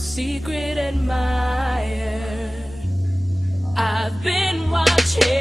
secret admirer. I've been watching.